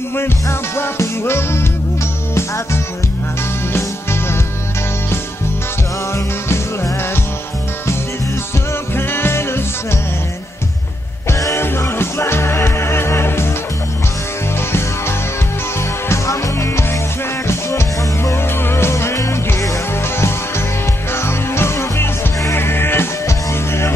when I'm rock and roll. That's when I